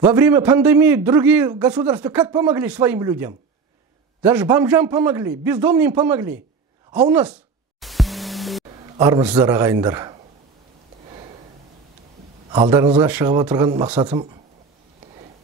Во время пандемии другие государства как помогли своим людям? Даже бомжам помогли, бездомным помогли. А у нас? Армысыздар ағайындар. Алдарыңызға шығып отырған мақсатым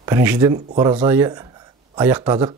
біріншіден ораза айы аяқтадық,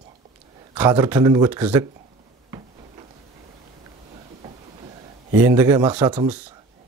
қадір түнін өткіздік. Ендігі мақсатымыз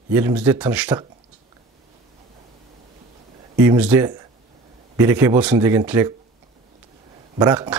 елімізде тыныштық, үйімізде береке болсын деген тілек. Бірақ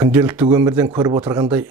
күнделікті өмірден көріп отырғандай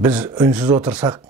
біз үнсіз отырсақ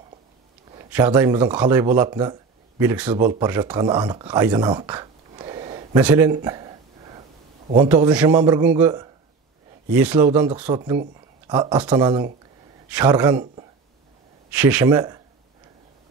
жағдайымыздың қалай болатыны белгісіз болып бара жатқаны анық айдан анық мәселен 19 мамыр күнгі есіл аудандық сотының астананың шығарған шешімі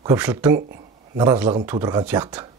көпшіліктің наразылығын тудырған сияқты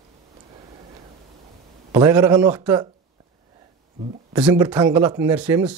былай қараған уақытта біздің бір таңғалатын нәрсеміз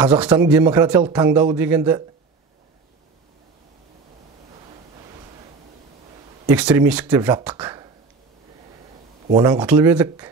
қазақстанның демократиялық таңдауы дегенді экстремистік деп жаптық. Онан құтылып едік.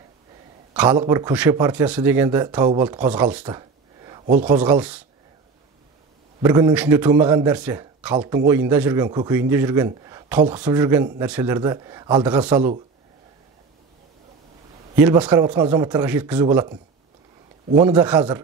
Халық бір көше партиясы дегенді тауып алды қозғалысты. Ол қозғалыс бір күннің ішінде тумаған нәрсе. Халықтың ойында жүрген көкейінде жүрген толқысып жүрген нәрселерді алдыға салу ел басқарып жатқан азаматтарға жеткізу болатын. Оны да қазір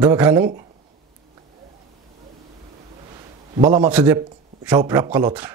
двк ның баламасы деп жауып жапқалы отыр.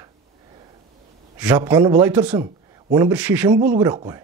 Жапқаны былай тұрсын оның бір шешімі болу керек қой.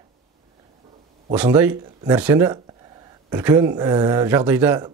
Осындай нәрсені үлкен ә, жағдайда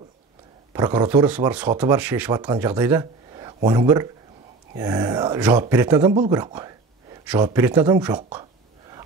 прокуратурасы бар соты бар шешіп жатқан жағдайда оның бір ә, жауап беретін адам болу керек қой. Жауап беретін адам жоқ.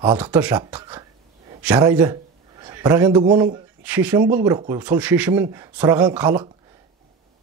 Алдық та жаптық. Жарайды. Бірақ енді оның шешімі болу керек қой. Сол шешімін сұраған халық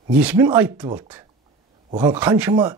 несімен айыпты болды? Оған қаншама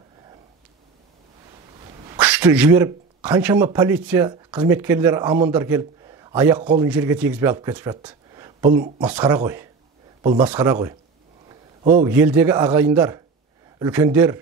күшті жіберіп қаншама полиция қызметкерлері амандар келіп аяқ қолын жерге тигізбей алып кетіп жатты. Бұл масқара ғой. Бұл масқара ғой. О елдегі ағайындар үлкендер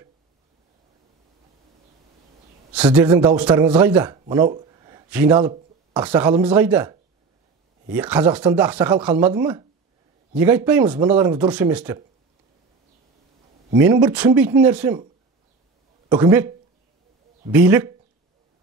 сіздердің дауыстарыңыз қайда? Мынау жиналып ақсақалымыз қайда? Қазақстанда ақсақал қалмады ма? Неге айтпаймыз мыналарыңыз дұрыс емес деп? Менің бір түсінбейтін нәрсем үкімет билік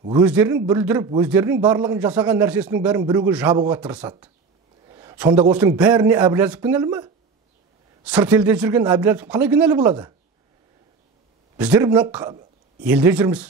өздерінің бүлдіріп өздерінің барлығын жасаған нәрсесінің бәрін біреуге жабуға тырысады. Сонда осының бәріне әбіләзов кінәлі ма? Сырт елде жүрген әбіләзов қалай кінәлі болады? Біздер мына елде жүрміз.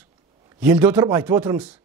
Елде отырып айтып отырмыз.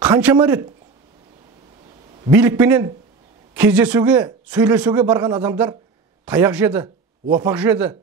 Қаншама рет билікпенен кездесуге сөйлесуге барған адамдар таяқ жеді опақ жеді.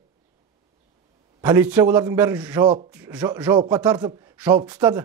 Полиция олардың бәрін жауап, жауапқа тартып жауып тастады.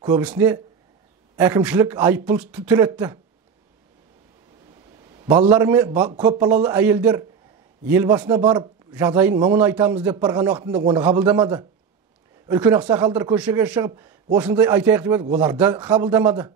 Көбісіне әкімшілік айыппұл төлетті. Балалар мен көп балалы әйелдер елбасына барып жағдайын мұңын айтамыз деп барған уақытында оны қабылдамады. Үлкен ақсақалдар көшеге шығып осындай айтайық деп едік. Олар да қабылдамады.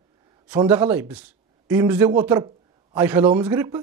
Сонда қалай біз? Үйімізде отырып айқайлауымыз керек па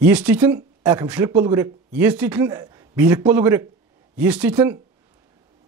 еститін әкімшілік болу керек. Еститін билік болу керек. Еститін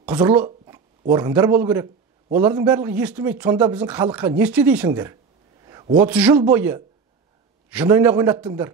құзырлы органдар болу керек. Олардың барлығы естімейді. Сонда біздің халыққа не істе дейсіңдер? отыз жыл бойы жын ойнақ ойнаттыңдар.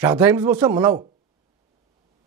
Жағдайымыз болса мынау.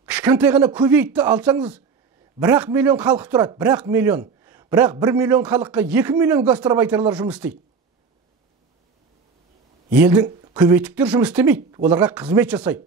Кішкентай ғана көбейтті алсаңыз бір ақ миллион халық тұрады бір ақ миллион. Бірақ бір миллион халыққа екі миллион гастробайтерлар жұмыс істейді. Елдің көбейтіктер жұмыс істемейді оларға қызмет жасайды.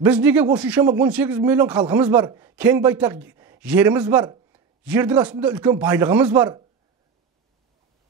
Біз неге осыншама 18 миллион халқымыз бар кең байтақ жеріміз бар жердің астында үлкен байлығымыз бар.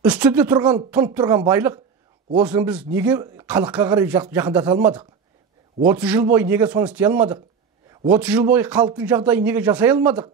Үстінде тұрған тұнып тұрған байлық осыны біз неге халыққа қарай жақындата алмадық? 30 жыл бойы неге соны істей алмадық? 30 жыл бойы халықтың жағдайын неге жасай алмадық?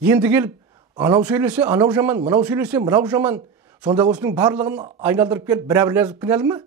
Енді келіп анау сөйлесе анау жаман мынау сөйлесе мынау жаман. Сонда осының барлығын айналдырып келіп бір әбіләзов кінәлі ма?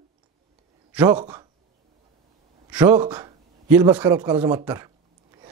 Жоқ. Жоқ. Ел басқарып жатқан азаматтар.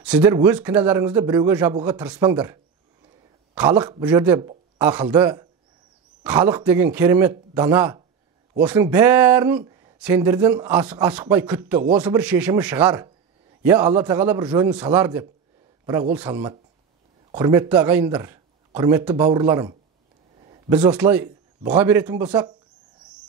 Сіздер өз кінәларыңызды біреуге жабуға тырыспаңдар. Халық бұл жерде ақылды халық деген керемет дана. Осының бәрін сендерден асықпай күтті. Осы бір шешімі шығар. Иә алла тағала бір жөнін салар деп бірақ ол салмады. Құрметті ағайындар құрметті бауырларым біз осылай бұға беретін болсақ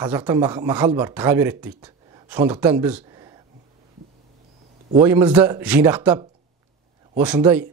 қазақта мақал бар тыға береді дейді. Сондықтан біз ойымызды жинақтап осындай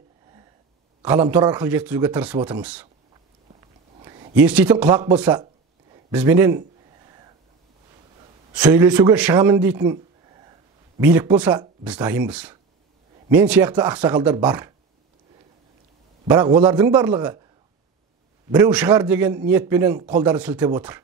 ғаламтор арқылы жеткізуге тырысып отырмыз. Еститін құлақ болса бізбенен сөйлесуге шығамын дейтін билік болса біз дайынбыз. Мен сияқты ақсақалдар бар. Бірақ олардың барлығы біреу шығар деген ниетпенен қолдары сілтеп отыр.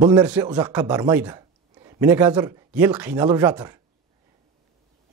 Бұл нәрсе ұзаққа бармайды. Міне қазір ел қиналып жатыр.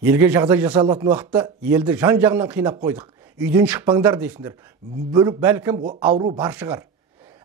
Елге жағдай жасалатын уақытта елді жан жағынан қинап қойдық. Үйден шықпаңдар дейсіңдер. Бәлкім ауру бар шығар.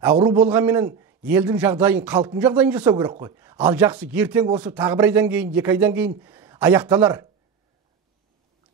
Ауру болғанменен елдің жағдайын халықтың жағдайын жасау керек қой. Ал жақсы ертең осы тағы бір айдан кейін екі айдан кейін аяқталар.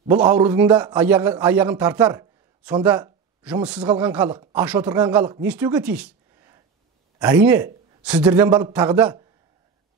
Бұл аурудың да аяғы, аяғын тартар. Сонда жұмыссыз қалған халық аш отырған халық не істеуге тиіс? Әрине сіздерден барып тағы да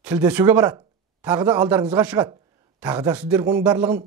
тілдесуге барады. Тағы да алдарыңызға шығады. Тағы да сіздер оның барлығын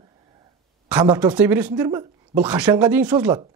қамап тастай бересіңдер ма бұл қашанға дейін созылады.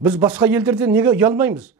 Біз басқа елдерден неге ұялмаймыз?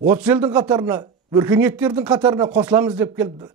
Отыз елдің қатарына өркениеттердің қатарына қосыламыз деп келіп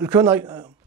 үлкен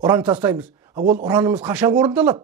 ұран тастаймыз. Ол ұранымыз қашан орындалады?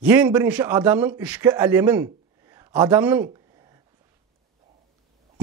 Ең бірінші адамның ішкі әлемін адамның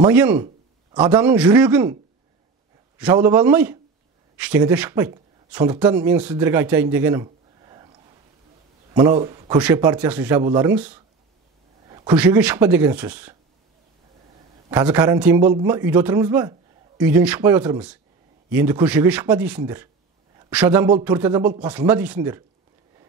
миын адамның жүрегін жаулап алмай ештеңе де шықпайды. Сондықтан мен сіздерге айтайын дегенім мынау көше партиясын жабуларыңыз көшеге шықпа деген сөз. Қазір карантин болды ма үйде отырмыз ба? Үйден шықпай отырмыз. Енді көшеге шықпа дейсіңдер. Үш адам болып төрт адам болып қосылма дейсіңдер.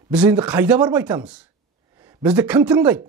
Біз енді қайда барып айтамыз? Бізді кім тыңдайды?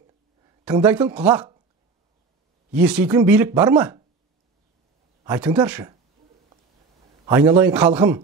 Тыңдайтын құлақ еститін билік бар ма? Айтыңдаршы. Айналайын халқым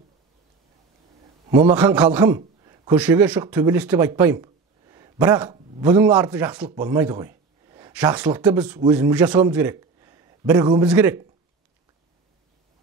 момақан халқым көшеге шық төбелес деп айтпаймын. Бірақ бұның арты жақсылық болмайды ғой. Жақсылықты біз өзіміз жасауымыз керек бірігуіміз керек.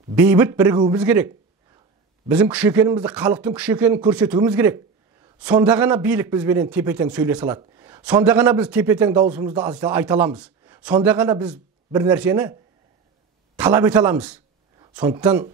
Бейбіт бірігуіміз керек. Біздің күш екенімізді халықтың күш екенін көрсетуіміз керек. Сонда ғана билік бізбенен тепе тең сөйлесе алады сонда ғана біз тепе тең дауысымызды айта аламыз. Сонда ғана біз бір нәрсені талап ете аламыз. Сондықтан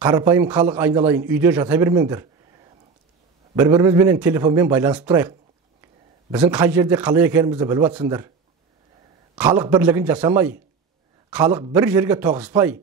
қарапайым халық айналайын үйде жата бермеңдер. Бір бірімізбенен телефонмен байланысып тұрайық. Біздің қай жерде қалай екенімізді біліп жатсыңдар халық бірлігін жасамай халық бір жерге тоғыспай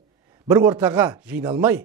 бір ортаға жиналмай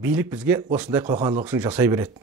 билік бізге осындай қоқанлықсын жасай береді.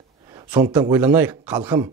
Сондықтан ойланайық халқым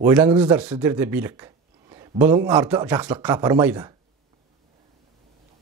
ойланыңыздар сіздер де билік. Бұның арты жақсылыққа апармайды.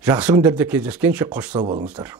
Жақсы күндерде кездескенше қош сау болыңыздар.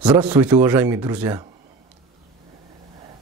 Здравствуйте, уважаемые друзья!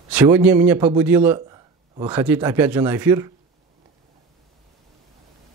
Сегодня меня побудило выходить опять же на эфир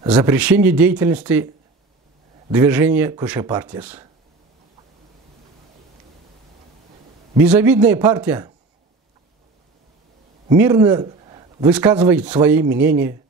запрещение деятельности движения Куше Партиес. Безобидная партия мирно высказывает свои мнения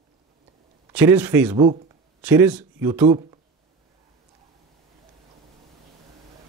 через Facebook, через YouTube.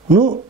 Ну,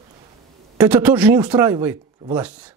это тоже не устраивает власть.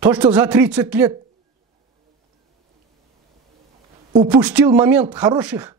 То, что за 30 лет упустил момент хороших,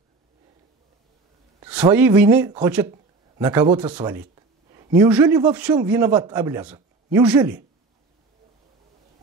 своей войны хочет на кого-то свалить. Неужели во всем виноват Аблязов? Неужели?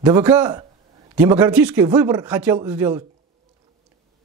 ДВК демократический выбор хотел сделать.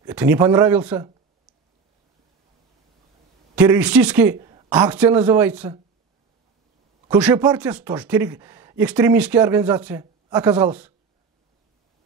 Это не понравился. Террористическая акция называется. Куше партия тоже экстремистская организация оказалась.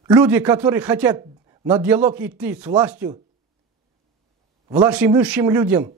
Люди, которые хотят на диалог идти с властью, власть имущим людям,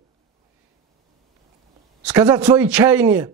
сказать свои чаяния.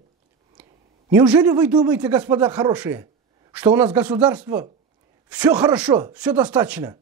Неужели вы думаете, господа хорошие, что у нас государство все хорошо, все достаточно.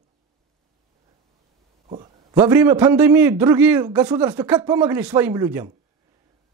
Во время пандемии другие государства как помогли своим людям?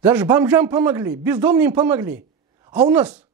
Даже бомжам помогли, бездомным помогли. А у нас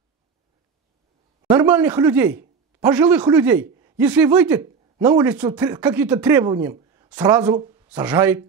нормальных людей, пожилых людей, если выйдет на улицу какие-то требования, сразу сажает.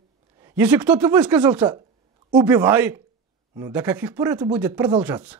Если кто-то высказался, убивает. Ну до каких пор это будет продолжаться?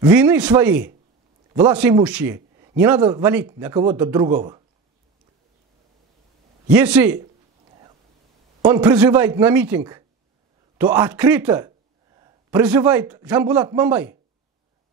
Вины свои власть имущие, не надо валить на кого-то другого. Если он призывает на митинг, то открыто призывает Жамбулат Мамай.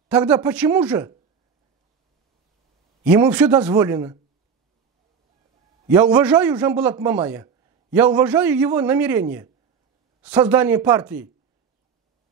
Тогда почему же ему все дозволено? Я уважаю Жамбулат Мамая. Я уважаю его намерение создания партии.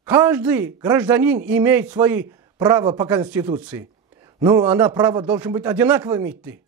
Каждый гражданин имеет свои права по Конституции. Но она право должен быть одинаковым идти.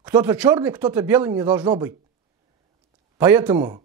Кто-то черный, кто-то белый не должно быть. Поэтому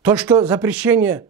то, что запрещение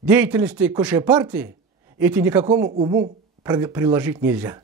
деятельности Кушей партии, это никакому уму приложить нельзя.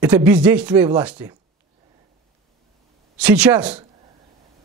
Это бездействие власти. Сейчас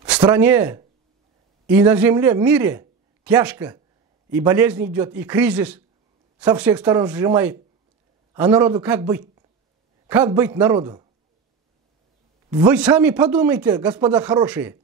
в стране и на земле, в мире тяжко, и болезнь идет, и кризис со всех сторон сжимает. А народу как быть? Как быть народу? Вы сами подумайте, господа хорошие.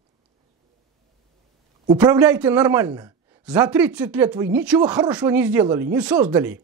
Управляйте нормально. За 30 лет вы ничего хорошего не сделали, не создали.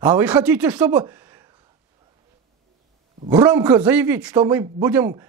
А вы хотите, чтобы громко заявить, что мы будем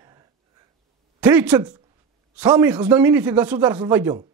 30 самых знаменитых государств войдем.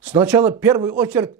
Сначала, в первую очередь,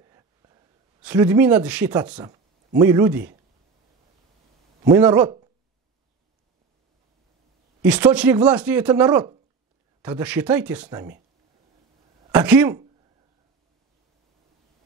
с людьми надо считаться. Мы люди. Мы народ. Источник власти – это народ. Тогда считайте с нами. Аким,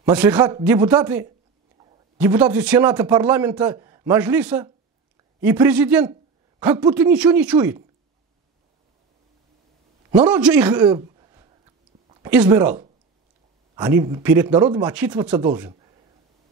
Маслихат, депутаты, депутаты Сената, парламента, Мажлиса и президент как будто ничего не чует. Народ же их э, избирал. Они перед народом отчитываться должен.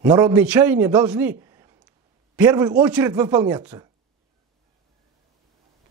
Народные чаяния должны в первую очередь выполняться –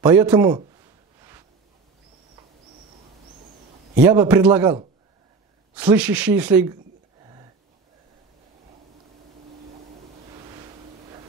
Поэтому я бы предлагал, слышащие, если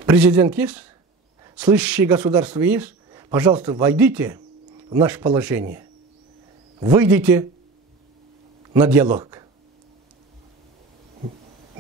президент есть, слышащие государства есть, пожалуйста, войдите в наше положение, выйдите на диалог.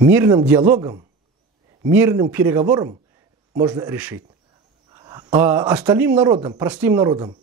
Мирным диалогом, мирным переговором можно решить а остальным народам, простым народам,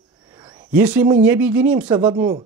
если мы не объединимся в одно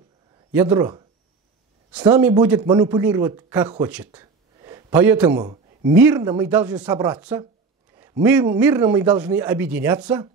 ядро, с нами будет манипулировать как хочет. Поэтому мирно мы должны собраться, мирно мы должны объединяться,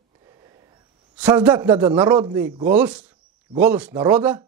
создать надо народный голос, голос народа,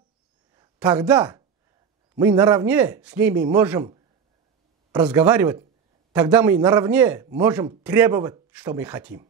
тогда мы наравне с ними можем разговаривать, тогда мы наравне можем требовать, что мы хотим.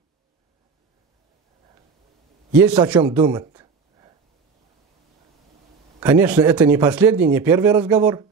Есть о чем думать. Конечно, это не последний, не первый разговор.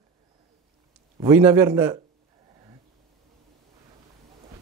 Вы, наверное,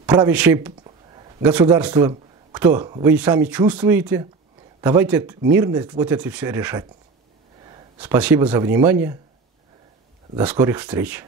правящее государство, кто вы сами чувствуете. Давайте мирно вот это все решать. Спасибо за внимание. До скорых встреч.